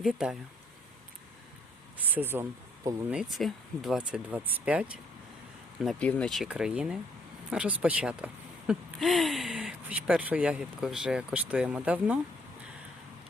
Вітаю! Сезон полуниці 2025 на півночі країни розпочато. Хоч першу ягідку вже коштуємо давно,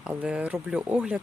але роблю огляд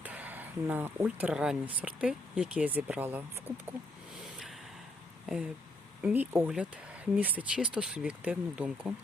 на ультраранні сорти, які я зібрала в кубку. Е, Мій огляд містить чисто суб'єктивну думку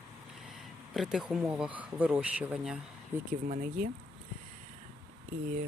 при тих умовах вирощування, які в мене є. І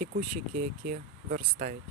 ті кущики, які виростають.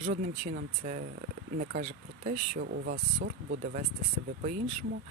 Жодним чином це не каже про те, що у вас сорт буде вести себе по-іншому,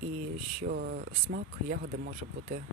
і що смак ягоди може бути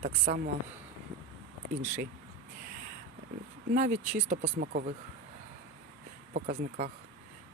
так само інший. Навіть чисто по смакових показниках.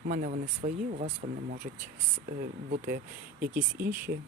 У мене вони свої, у вас вони можуть е, бути якісь інші.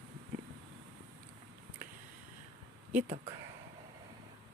І так,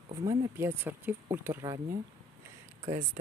в мене 5 сортів ультраранньої КСД,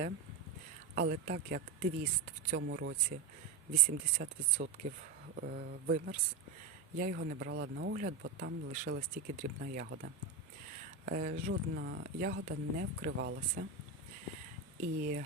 але так як твіст в цьому році 80% е, вимерз, я його не брала на огляд, бо там лишилась тільки дрібна ягода. Е, Жодна ягода не вкривалася. І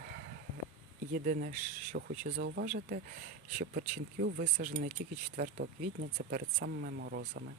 єдине, що хочу зауважити, що перчинків висаджений тільки 4 квітня, це перед самими морозами.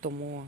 Тому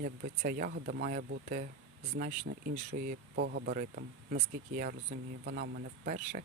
якби ця ягода має бути значно іншої по габаритам. Наскільки я розумію, вона в мене вперше.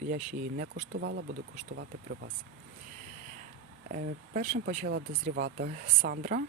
Я ще її не коштувала, буду коштувати при вас. Е, Першим почала дозрівати Сандра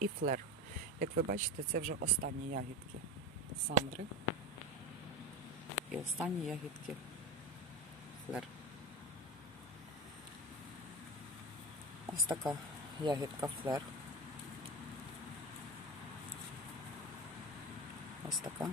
і Флер. Як ви бачите, це вже останні ягідки Сандри. І останні ягідки Флер. Ось така ягідка Флер. Ось така.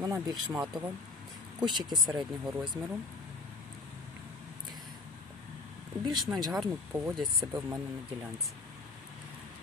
Вона більш матова. Кущики середнього розміру. Більш-менш гарно поводять себе в мене на ділянці.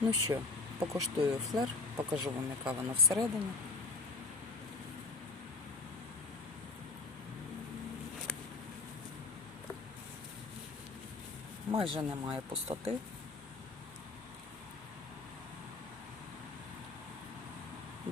Ну що, покоштую флер, покажу вам, яка вона всередині. Майже немає пустоти.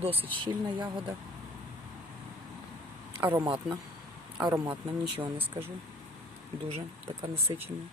Досить щільна ягода. Ароматна. Ароматна, нічого не скажу. Дуже така насичена.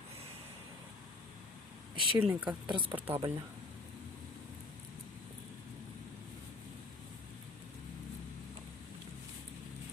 Щільненька, транспортабельна.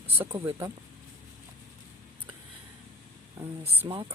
Соковита. Е, Смак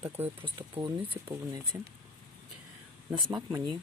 такої просто полуниці, полуниці. На смак мені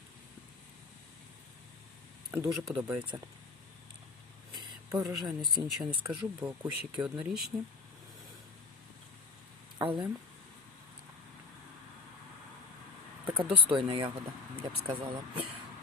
дуже подобається. По врожайності нічого не скажу, бо кущики однорічні. Але така достойна ягода, я б сказала.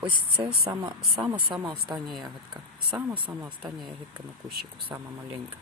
Ось це сама, сама, сама остання ягодка. Сама, сама остання ягідка на кущику, сама маленька.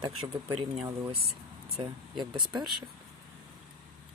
Так, щоб ви порівняли ось це якби з перших.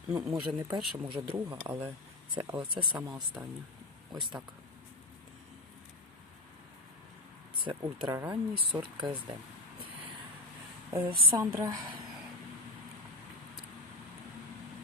Ну, може не перша, може друга, але це, але це сама остання. Ось так. Це ультраранній сорт КСД. Е, Сандра.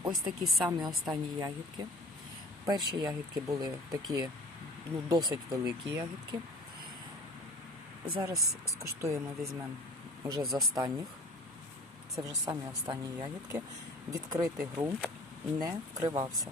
Ось такі самі останні ягідки. Перші ягідки були такі ну, досить великі ягідки. Зараз скуштуємо, візьмемо вже з останніх. Це вже самі останні ягідки. Відкритий ґрунт не вкривався.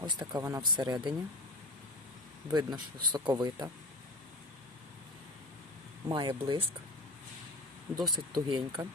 Ось така вона всередині. Видно, що соковита. Має блиск, досить тугенька.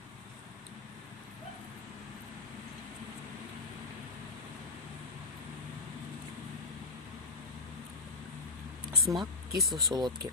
Смак кисло-солодкий.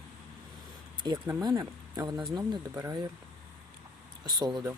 Як на мене, вона знов не добирає солоду.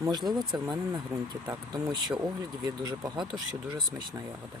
Можливо, це в мене на ґрунті так, тому що оглядів є дуже багато, що дуже смачна ягода.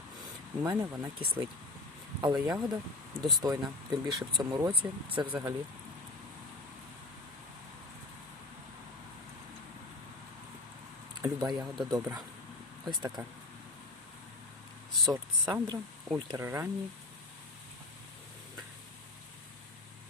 У мене вона кислить. Але ягода достойна, тим більше в цьому році це взагалі. Люба ягода добра. Ось така. Сорт Сандра, ультраранній,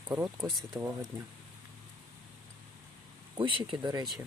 короткого світового дня. Кущики, до речі,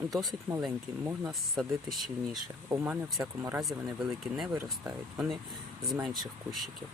досить маленькі, можна садити щільніше. У мене, в всякому разі, вони великі не виростають, вони з менших кущиків.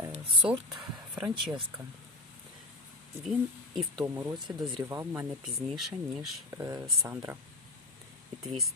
Е, Сорт Франческа. Він і в тому році дозрівав в мене пізніше, ніж е, Сандра і Твіст.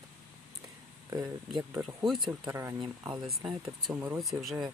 Е, Якби рахується ультрараннім, але знаєте, в цьому році вже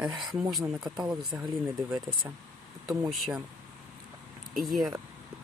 е, можна на каталог взагалі не дивитися, тому що є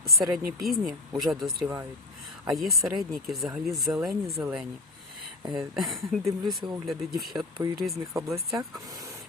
середньопізні, вже дозрівають, а є середні, які взагалі зелені-зелені. Дивлюся огляди дівчат по різних областях.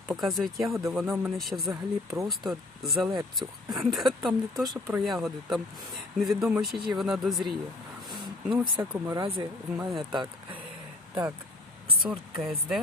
Показують ягоди, вона в мене ще взагалі просто залепцюх. Там не то, що про ягоди, там невідомо ще чи вона дозріє. Ну, у всякому разі, в мене так. Так, сорт КСД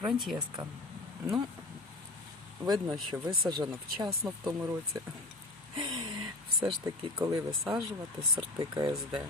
Франческа. Ну, видно, що висаджено вчасно в тому році. Все ж таки, коли висаджувати сорти КСД,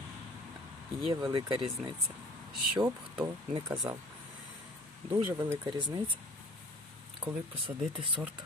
є велика різниця. Що б хто не казав. Дуже велика різниця, коли посадити сорт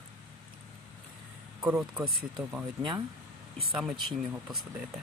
короткого світового дня і саме чим його посадити.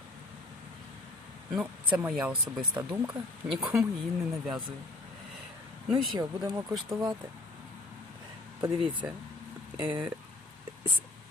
Ну, це моя особиста думка, нікому її не нав'язую. Ну що, будемо куштувати? Подивіться, е,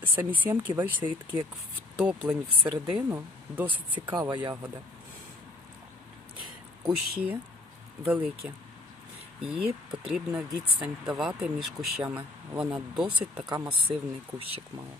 самі сімки, бачите, такі як втоплені всередину, досить цікава ягода. Кущі великі. Її потрібно відстань давати між кущами. Вона досить така масивний кущик має.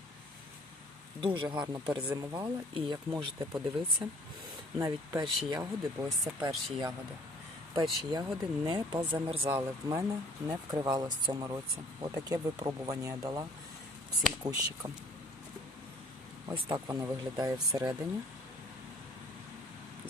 Дуже гарно перезимувала, і як можете подивитися, навіть перші ягоди, бо ось це перші ягоди. Перші ягоди не позамерзали. В мене не вкривалось в цьому році. Отаке випробування я дала всім кущикам. Ось так воно виглядає всередині.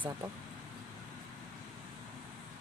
Запах.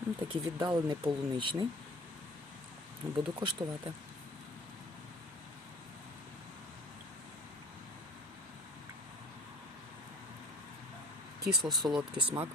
Ну, такий віддалений полуничний. Буду коштувати. Кисло-солодкий смак.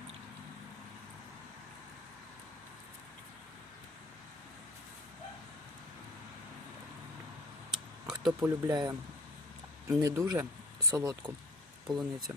Хто полюбляє не дуже солодку полуницю,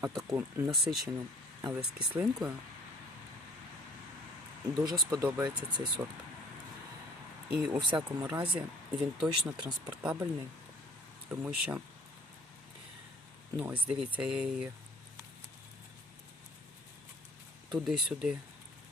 а таку насичену, але з кислинкою, дуже сподобається цей сорт. І у всякому разі він точно транспортабельний, тому що, ну ось дивіться, я її туди-сюди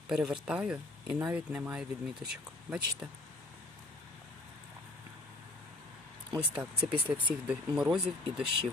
перевертаю і навіть немає відміточок. Бачите? Ось так. Це після всіх морозів і дощів.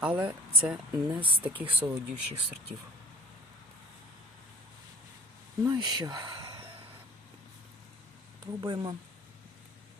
Але це не з таких солодючих сортів. Ну і що? Пробуємо.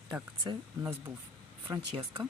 Так, це у нас був Франческа.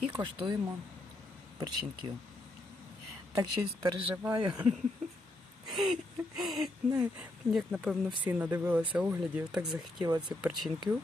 І коштуємо перчинків. Так щось переживаю. Ну, як напевно всі надивилися оглядів, так захотіла цю перчинкю.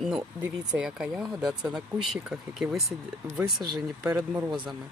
Ну, дивіться, яка ягода, це на кущиках, які висаджені перед морозами.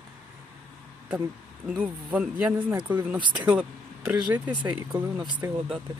Там, ну, вон, я не знаю, коли вона встигла прижитися і коли вона встигла дати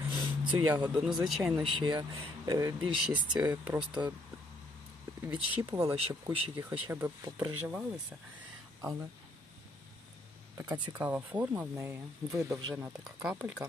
цю ягоду. Ну, звичайно, що я е, більшість е, просто відщіпувала, щоб кущики хоча б поприживалися, але така цікава форма в неї, видовжена така капелька.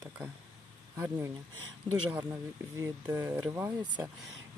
Така гарнюня. Дуже гарно відривається.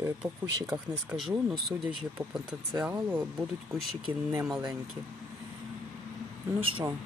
Е, По кущиках не скажу, але судячи по потенціалу, будуть кущики немаленькі. Ну що,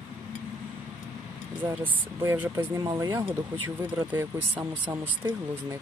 зараз, бо я вже познімала ягоду, хочу вибрати якусь саму-саму стиглу з них.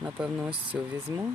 Напевно, ось цю візьму.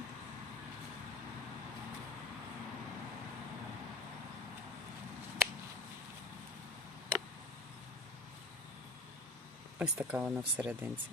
Ось така вона всерединці.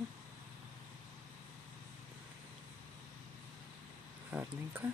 Гарненька.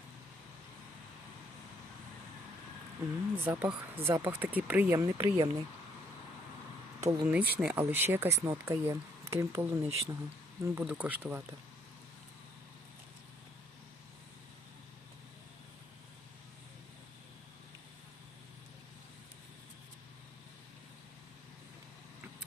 Запах, запах такий приємний, приємний. Полуничний, але ще якась нотка є, крім полуничного. Ну, буду коштувати.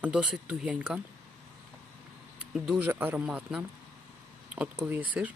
Досить тугенька, дуже ароматна. От коли їсиш,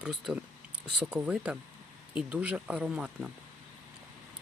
просто соковита і дуже ароматна.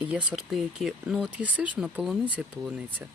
Є сорти, які, ну от їсиш, на полуниця і полуниця.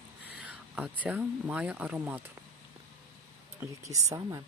А ця має аромат. Який саме?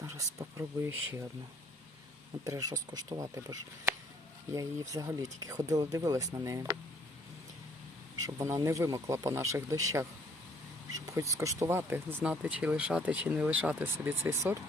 Зараз спробую ще одну. Ну, треба ж скуштувати, бо ж я її взагалі тільки ходила, дивилась на неї. Щоб вона не вимокла по наших дощах. Щоб хоч скуштувати, знати, чи лишати, чи не лишати собі цей сорт.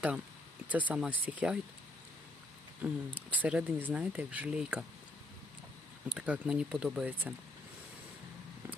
Та, це сама з. Всередині, знаєте, як желейка. Така, як мені подобається.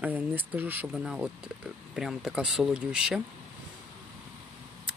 Е, Не скажу, що вона от прям така солодюща.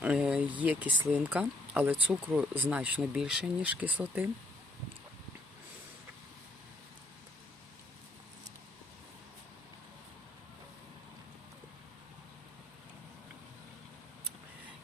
Е, Є кислинка, але цукру значно більше, ніж кислоти.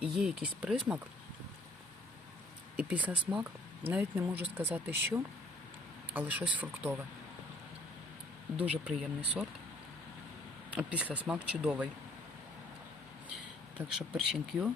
Є якийсь присмак, після смак навіть не можу сказати, що, але щось фруктове. Дуже приємний сорт. А після смак чудовий. Так що перчинкю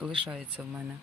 лишається в мене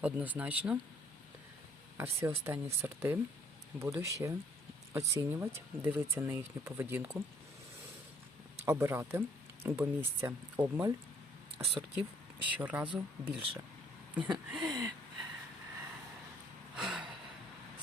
однозначно. А всі останні сорти буду ще оцінювати, дивитися на їхню поведінку, обирати, бо місця обмаль, сортів щоразу більше.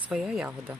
Своя ягода.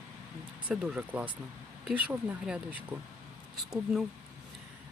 Це дуже класно. Пішов на грядочку, скубнув,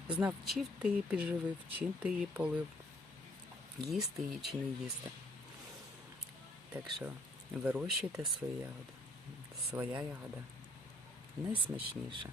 знав, чи ти її підживив, чи ти її полив, їсти її чи не їсти. Так що вирощуйте свою ягоду. Своя ягода найсмачніша.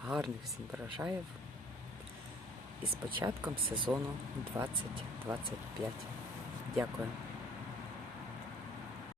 Гарних всім врожаїв і з початком сезону 2025. Дякую.